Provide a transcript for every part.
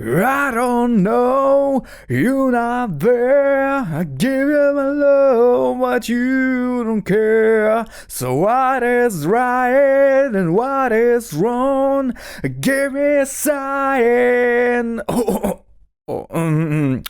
I don't know, you're not there. I give you my love, but you don't care. So what is right and what is wrong? Give me a sign. Oh, oh, oh, mm,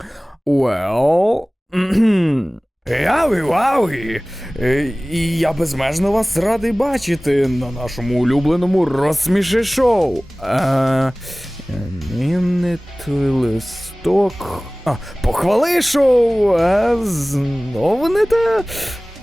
well. Яви, вауї! Е, І я безмежно вас радий бачити на нашому улюбленому розсміши шоу. А, Міни той листок. А, похвали шоу! А знову не те.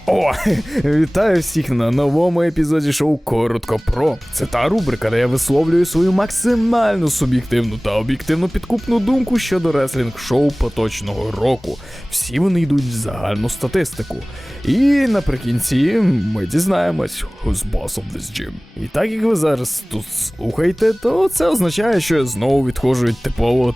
О, вітаю всіх на новому епізоді шоу Коротко Про. Це та рубрика, де я висловлюю свою максимально суб'єктивну та об'єктивно підкупну думку щодо реслінг шоу поточного року. Всі вони йдуть в загальну статистику. І наприкінці ми дізнаємось, who's boss of this gym. І так як ви зараз тут слухаєте, то це означає, що я знову відходжу від типового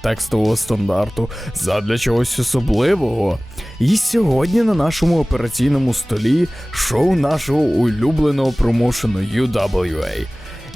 текстового стандарту задля чогось особливого. І сьогодні на нашому операційному столі шоу нашого улюбленого промоушену UWA.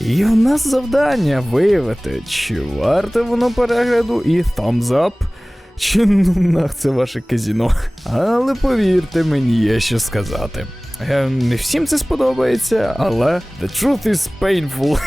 І у нас завдання виявити, чи варте воно перегляду і thumbs up, чи ну нах це ваше казіно. Але повірте, мені є що сказати. Е, Не всім це сподобається, але the truth is painful.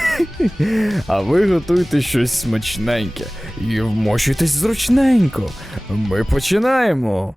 а ви готуйте щось смачненьке і вмощуйтесь зручненько. Ми починаємо.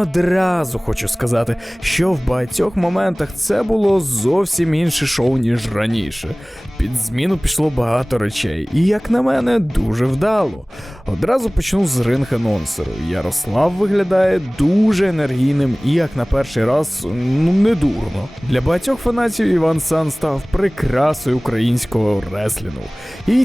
Одразу хочу сказати, що в багатьох моментах це було зовсім інше шоу, ніж раніше. Під зміну пішло багато речей, і, як на мене, дуже вдало. Одразу почну з ринг анонсеру. Ярослав виглядає дуже енергійним і, як на перший раз, ну не дурно. Для багатьох фанатів Іван Сан став прикрасою українського реслінгу. І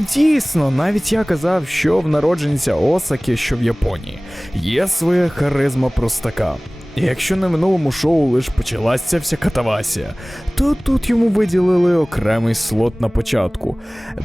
дійсно, навіть я казав, що в народженця Осаки, що в Японії, є своя харизма простака. І якщо на минулому шоу лише почалася вся катавасія, то тут йому виділили окремий слот на початку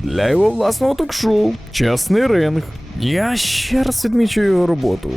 для його власного ток-шоу Чесний ринг. Я ще раз відмічу його роботу.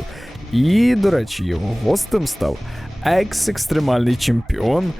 І, до речі, його гостем став екс-екстремальний чемпіон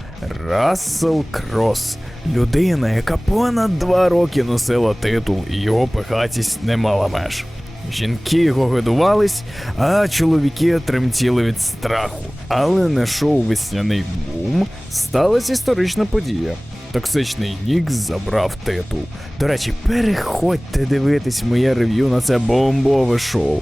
Рассел Кросс. Людина, яка понад два роки носила титул, і його пихатість не мала меж. Жінки його годувались, а чоловіки тремтіли від страху. Але на шоу Весняний бум сталася історична подія. Токсичний Нікс забрав титул. До речі, переходьте дивитись моє рев'ю на це бомбове шоу.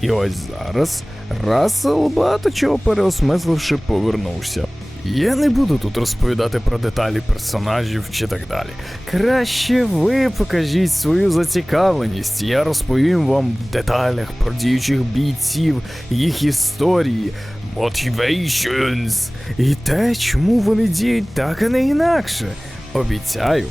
І ось зараз Рассел багато чого переосмисливши повернувся. Я не буду тут розповідати про деталі персонажів чи так далі. Краще ви покажіть свою зацікавленість. Я розповім вам в деталях про діючих бійців, їх історії, motivations і те, чому вони діють так, а не інакше. Обіцяю,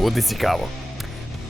буде цікаво.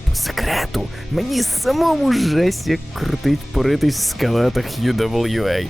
По секрету, мені самому жесть як крутить поритись в скелетах UWA.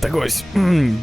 Так ось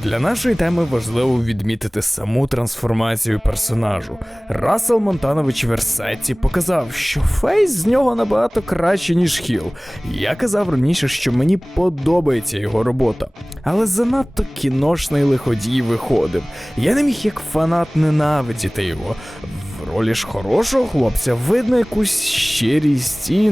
для нашої теми важливо відмітити саму трансформацію персонажу. Рассел Монтанович Версетті показав, що фейс з нього набагато краще, ніж Хіл. Я казав раніше, що мені подобається його робота, але занадто кіношний лиходій виходив. Я не міг як фанат ненавидіти його. В ролі ж хорошого хлопця видно якусь щирість і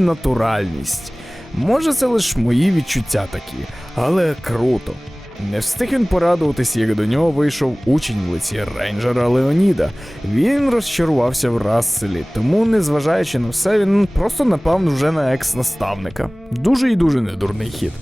натуральність. Може, це лише мої відчуття такі, але круто. Не встиг він порадуватись, як до нього вийшов учень в лиці рейнджера Леоніда. Він розчарувався в Расселі, тому, незважаючи на все, він просто напав вже на екс-наставника. Дуже і дуже недурний хід.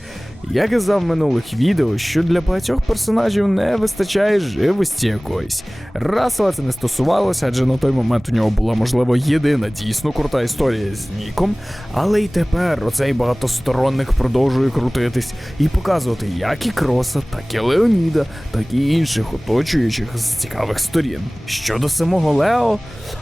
Я казав в минулих відео, що для багатьох персонажів не вистачає живості якоїсь. Рассела це не стосувалося, адже на той момент у нього була можливо єдина дійсно крута історія з Ніком. Але й тепер оцей багатосторонник продовжує крутитись і показувати як і Кроса, так і Леоніда, так і інших оточуючих з цікавих сторін. Щодо самого Лео,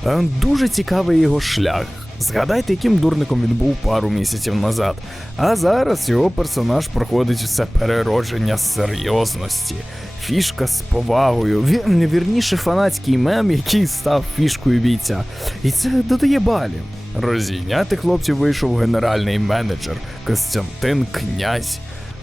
е, дуже цікавий його шлях. Згадайте, яким дурником він був пару місяців назад. А зараз його персонаж проходить все переродження серйозності. Фішка з повагою, вір, вірніше фанатський мем, який став фішкою бійця. І це додає балів. Розійняти хлопців вийшов генеральний менеджер Костянтин Князь.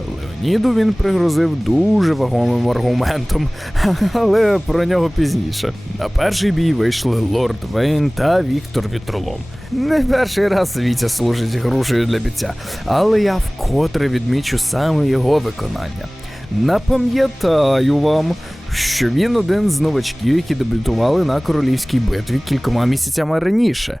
Леоніду він пригрозив дуже вагомим аргументом, але про нього пізніше. На перший бій вийшли Лорд Вейн та Віктор Вітролом. Не перший раз Вітя служить грушею для бійця, але я вкотре відмічу саме його виконання. Напам'ятаю вам, що він один з новачків, які дебютували на королівській битві кількома місяцями раніше.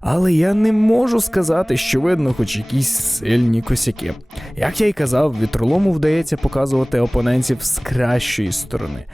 Але я не можу сказати, що видно хоч якісь сильні косяки. Як я й казав, вітролому вдається показувати опонентів з кращої сторони.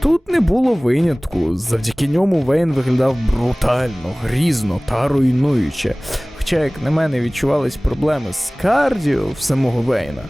Тут не було винятку, завдяки ньому Вейн виглядав брутально, грізно та руйнуюче. Хоча, як на мене, відчувались проблеми з кардіо в самого Вейна,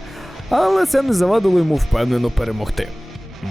але це не завадило йому впевнено перемогти.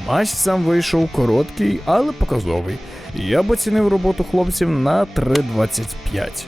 Матч сам вийшов короткий, але показовий. Я б оцінив роботу хлопців на 3.25.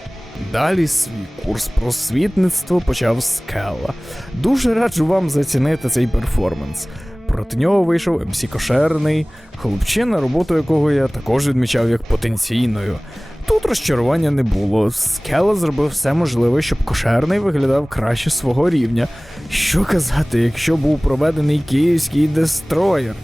Далі свій курс просвітництва почав Скелла. Дуже раджу вам зацінити цей перформанс. Проти нього вийшов МС Кошерний, хлопчина, роботу якого я також відмічав як потенційною. Тут розчарування не було. Скела зробив все можливе, щоб кошерний виглядав краще свого рівня. Що казати, якщо був проведений київський дестроєр?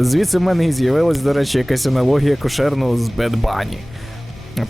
Звідси в мене і з'явилась, до речі, якась аналогія кошерного з Бедбані.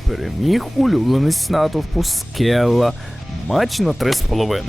Переміг улюбленець натовпу Скелла. Матч на 3,5.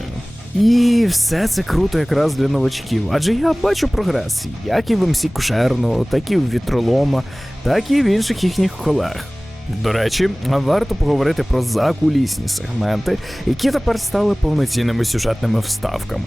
І все це круто якраз для новачків, адже я бачу прогрес, як і в МС Кошерного, так і в Вітролома, так і в інших їхніх колег. До речі, варто поговорити про закулісні сегменти, які тепер стали повноцінними сюжетними вставками.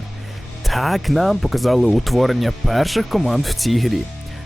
Так нам показали утворення перших команд в цій грі.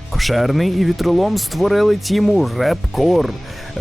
Кошерний і вітролом створили тіму Репкор.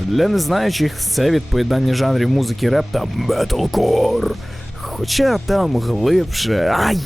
Для незнаючих це від поєднання жанрів музики реп та металкор. Хоча там глибше. Ай,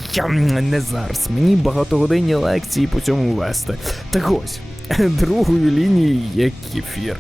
не зараз. Мені багатогодинні лекції по цьому вести. Так ось, другою лінією є кефір.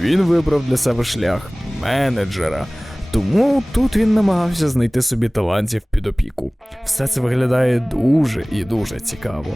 Він вибрав для себе шлях менеджера. Тому тут він намагався знайти собі талантів під опіку. Все це виглядає дуже і дуже цікаво.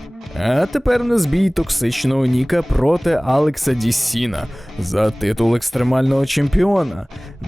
А тепер на збій токсичного Ніка проти Алекса Дісіна за титул екстремального чемпіона.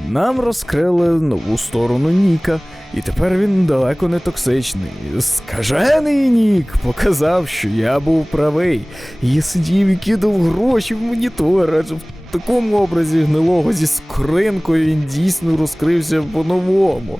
Нам розкрили нову сторону Ніка, і тепер він далеко не токсичний. Скажений Нік показав, що я був правий. Я сидів і кидав гроші в монітор, адже в такому образі гнилого зі скринкою він дійсно розкрився по-новому.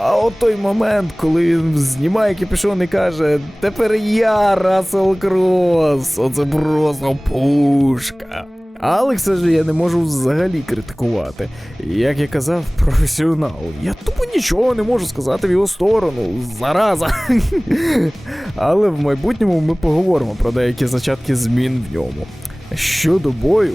А от той момент, коли він знімає капюшон і каже: Тепер я Рассел Крос, оце просто пушка. Алекса ж я не можу взагалі критикувати. Як я казав, професіонал. Я тупо нічого не можу сказати в його сторону. Зараза. Але в майбутньому ми поговоримо про деякі зачатки змін в ньому. Щодо бою,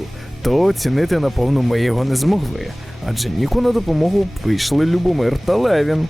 то оцінити наповну ми його не змогли, адже Ніку на допомогу вийшли Любомир та Левін.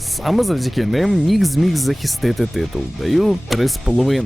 Саме завдяки ним Нік зміг захистити титул, даю 3,5.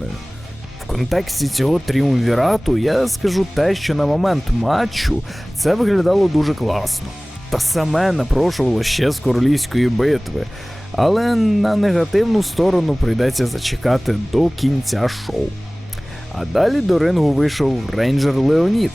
В контексті цього тріумвірату я скажу те, що на момент матчу це виглядало дуже класно. Та саме напрошувало ще з королівської битви. Але на негативну сторону прийдеться зачекати до кінця шоу. А далі до рингу вийшов рейнджер Леонід.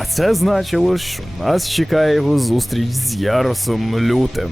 А це значило, що нас чекає його зустріч з Яросом Лютим.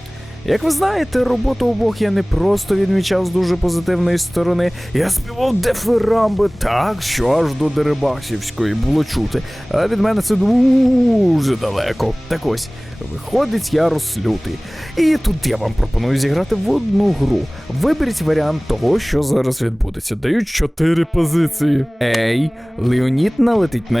Як ви знаєте, роботу обох я не просто відмічав з дуже позитивної сторони, я співав дефирамби так, що аж до Дерибасівської було чути, а від мене це дуже далеко. Так ось, виходить Ярос Лютий. І тут я вам пропоную зіграти в одну гру. Виберіть варіант того, що зараз відбудеться. Дають чотири позиції. Ей, Леонід налетить на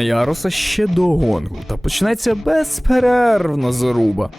Яроса ще до гонгу, та почнеться безперервна заруба.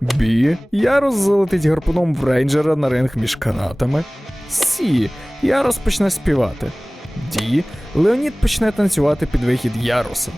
Бі. Ярос залетить гарпуном в рейнджера на ринг між канатами. Сі. Ярос почне співати. Ді. Леонід почне танцювати під вихід Яроса.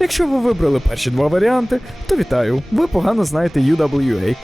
Якщо ви вибрали перші два варіанти, то вітаю, ви погано знаєте UWA.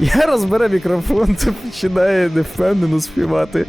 Я розбере мікрофон та починає невпевнено співати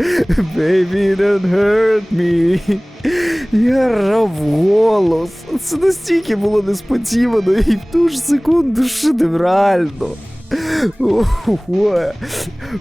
Baby don't hurt me. Я рав голос. Це настільки було несподівано і в ту ж секунду шедеврально.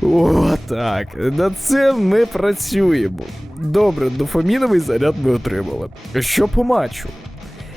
О, так. Над цим ми працюємо. Добре, дофаміновий заряд ми отримали. Що по матчу?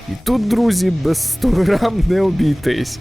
І тут, друзі, без 100 грам не обійтись.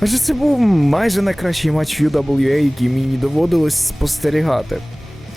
Адже це був майже найкращий матч UWA, який мені доводилось спостерігати.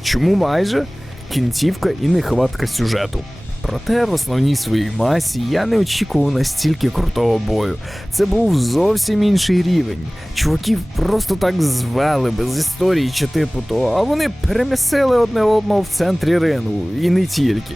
Чому майже? Кінцівка і нехватка сюжету. Проте в основній своїй масі я не очікував настільки крутого бою. Це був зовсім інший рівень. Чуваків просто так звели без історії чи типу того, а вони перемісили одне одного в центрі рингу, і не тільки.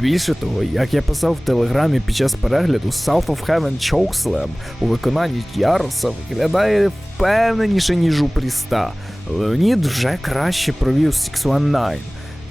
Більше того, як я писав в телеграмі під час перегляду, South of Heaven Chokeslam у виконанні Яроса виглядає впевненіше, ніж у Пріста. Леонід вже краще провів 619.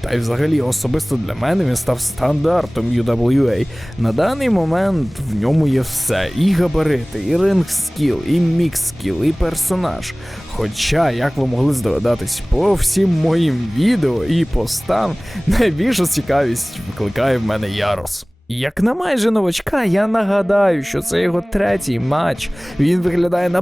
Та й взагалі особисто для мене він став стандартом UWA. На даний момент в ньому є все: і габарити, і ринг скіл, і мікс скіл, і персонаж. Хоча, як ви могли здогадатись, по всім моїм відео і постам найбільшу цікавість викликає в мене Ярос. Як на майже новачка, я нагадаю, що це його третій матч. Він виглядає на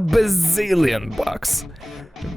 беззиліан бакс.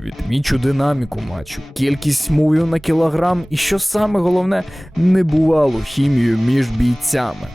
Відмічу динаміку матчу, кількість мувів на кілограм і що саме головне, небувалу хімію між бійцями.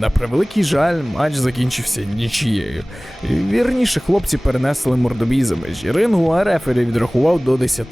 На превеликий жаль, матч закінчився нічією. Вірніше, хлопці перенесли мордобій за межі рингу, а рефері відрахував до 10.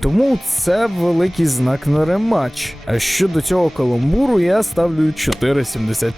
Тому це великий знак на рематч. А щодо цього каламбуру я ставлю 4,75.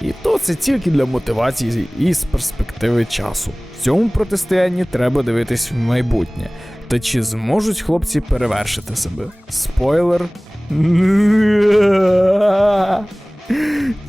І то це тільки для мотивації і з перспективи часу. В цьому протистоянні треба дивитись в майбутнє. Та чи зможуть хлопці перевершити себе? Спойлер.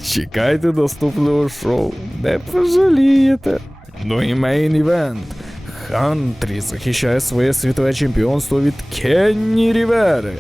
Чекайте наступного шоу, не пожалієте. Ну і мейн івент. Хантрі захищає своє світове чемпіонство від Кенні Рівери.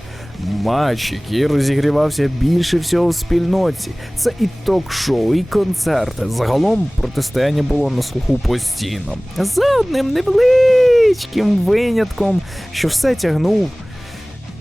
Матч, який розігрівався більше всього в спільноті. Це і ток-шоу, і концерти. Загалом протистояння було на слуху постійно. За одним невеличким винятком, що все тягнув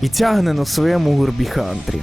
і тягне на своєму горбі Хантрі.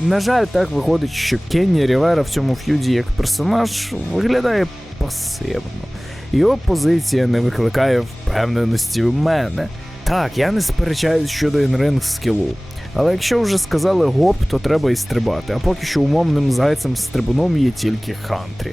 На жаль, так виходить, що Кенні Рівера в цьому ф'юді як персонаж виглядає пасивно. Його позиція не викликає впевненості в мене. Так, я не сперечаюсь щодо інринг скілу. Але якщо вже сказали гоп, то треба і стрибати, а поки що умовним зайцем з трибуном є тільки Хантрі.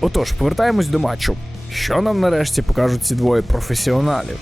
Отож, повертаємось до матчу. Що нам нарешті покажуть ці двоє професіоналів?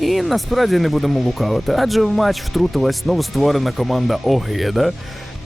І насправді не будемо лукавити, адже в матч втрутилась новостворена команда Огида,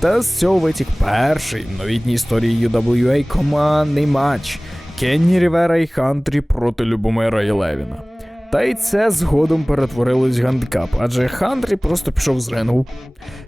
та з цього витік перший в новітній історії UWA командний матч Кенні Рівера і Хантрі проти Любомира і Левіна. Та й це згодом перетворилось в гандикап, адже Хантрі просто пішов з рингу.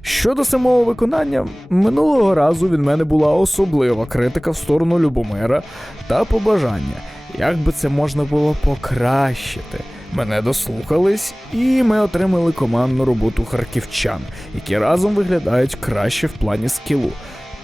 Щодо самого виконання, минулого разу від мене була особлива критика в сторону Любомира та побажання, як би це можна було покращити. Мене дослухались, і ми отримали командну роботу харківчан, які разом виглядають краще в плані скілу.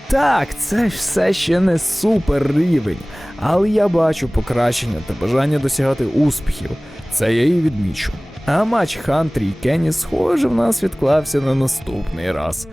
Так, це ж все ще не супер рівень, але я бачу покращення та бажання досягати успіхів. Це я і відмічу. А матч Хантрі і Кенні, схоже, в нас відклався на наступний раз.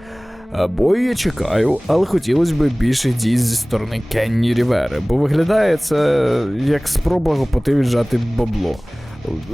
Бою я чекаю, але хотілося б більше дій зі сторони Кенні Рівери, бо виглядає це як спроба гопоти віджати бабло.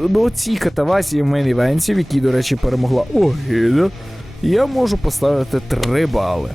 До цій катавасії в мейн івенті, в якій, до речі, перемогла Огида, я можу поставити 3 бали.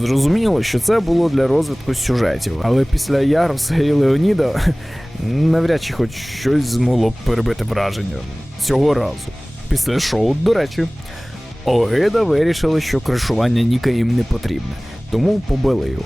Зрозуміло, що це було для розвитку сюжетів, але після Яроса і Леоніда навряд чи хоч щось змогло б перебити враження цього разу. Після шоу, до речі, Огида вирішили, що кришування Ніка їм не потрібне, тому побили його.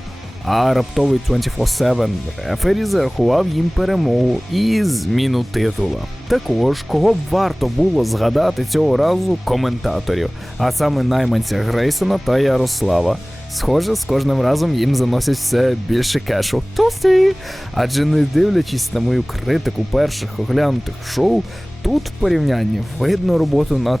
А раптовий 24-7 рефері зарахував їм перемогу і зміну титула. Також кого б варто було згадати цього разу коментаторів, а саме найманця Грейсона та Ярослава. Схоже, з кожним разом їм заносять все більше кешу. Тості! Адже не дивлячись на мою критику перших оглянутих шоу, тут в порівнянні видно роботу над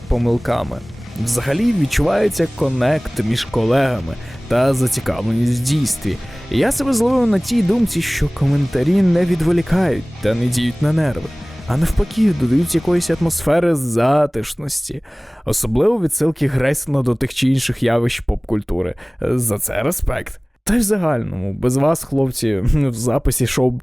помилками. Взагалі відчувається конект між колегами та зацікавленість в дійстві. Я себе зловив на тій думці, що коментарі не відволікають та не діють на нерви, а навпаки, додають якоїсь атмосфери затишності, особливо відсилки Грейсона до тих чи інших явищ поп-культури. За це респект. Та й в загальному, без вас, хлопці, в записі шоу б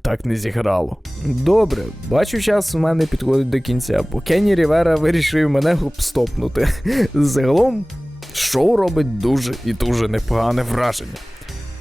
так не зіграло. Добре, бачу, час у мене підходить до кінця, бо Кенні Рівера вирішив мене стопнути. Загалом, шоу робить дуже і дуже непогане враження.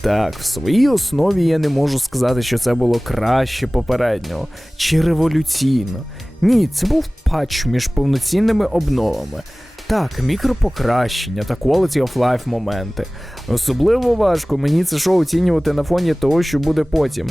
Так, в своїй основі я не можу сказати, що це було краще попереднього чи революційно. Ні, це був патч між повноцінними обновами. Так, мікропокращення та quality of life моменти. Особливо важко мені це шоу оцінювати на фоні того, що буде потім.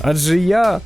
Адже я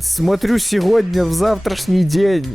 смотрю сьогодні в завтрашній день,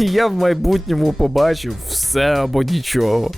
і я в майбутньому побачив все або нічого.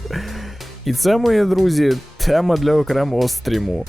І це, мої друзі, тема для окремого стріму.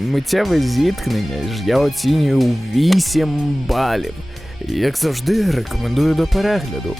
Миттєве зіткнення ж я оцінюю 8 балів. Як завжди, рекомендую до перегляду.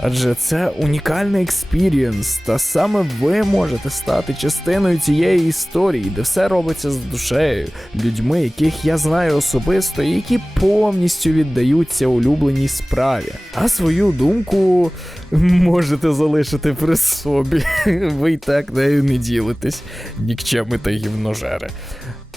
Адже це унікальний експірієнс, та саме ви можете стати частиною цієї історії, де все робиться з душею, людьми, яких я знаю особисто, і які повністю віддаються улюбленій справі. А свою думку можете залишити при собі. Ви й так нею не ділитесь, нікчеми та гівножери.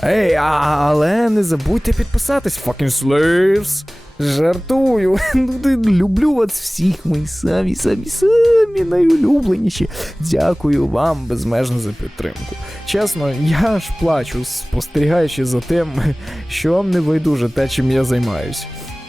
Ей, але не забудьте підписатись, fucking slaves! Жартую. Ну, люблю вас всіх, мої самі, самі, самі найулюбленіші. Дякую вам безмежно за підтримку. Чесно, я ж плачу, спостерігаючи за тим, що вам не байдуже те, чим я займаюсь.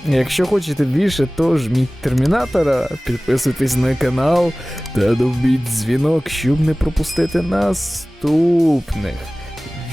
Якщо хочете більше, то жміть термінатора, підписуйтесь на канал та добіть дзвінок, щоб не пропустити наступних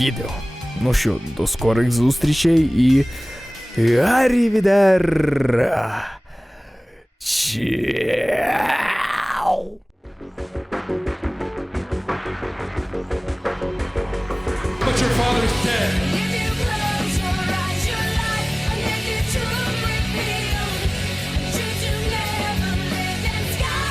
відео. Ну що, до скорих зустрічей і. Arrivederci. Ciao.